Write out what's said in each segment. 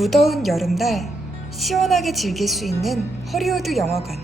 무더운 여름날 시원하게 즐길 수 있는 허리우드 영화관.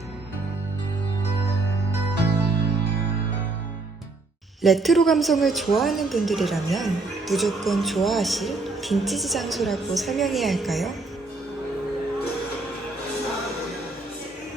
레트로 감성을 좋아하는 분들이라면 무조건 좋아하실 빈티지 장소라고 설명해야 할까요?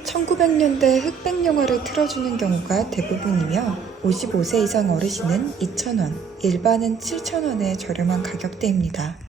1900년대 흑백 영화를 틀어주는 경우가 대부분이며 55세 이상 어르신은 2,000원, 일반은 7,000원의 저렴한 가격대입니다.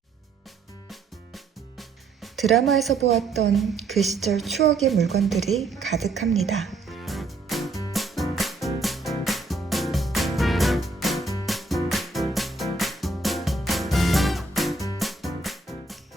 드라마에서 보았던 그 시절 추억의 물건들이 가득합니다.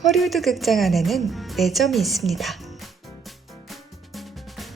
허리우드 극장 안에는 매점이 있습니다.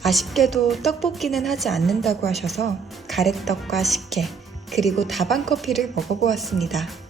아쉽게도 떡볶이는 하지 않는다고 하셔서 가래떡과 식혜, 그리고 다방 커피를 먹어보았습니다.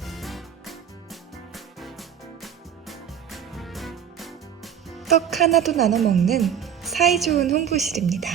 떡 하나도 나눠 먹는 사이좋은 홍보실입니다.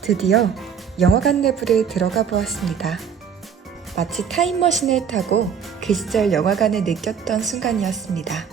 드디어 영화관 내부를 들어가 보았습니다. 마치 타임머신을 타고 그 시절 영화관을 느꼈던 순간이었습니다.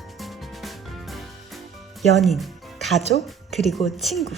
연인, 가족, 그리고 친구.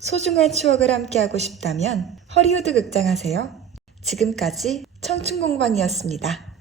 소중한 추억을 함께하고 싶다면 허리우드 극장 하세요. 지금까지 청춘공방이었습니다.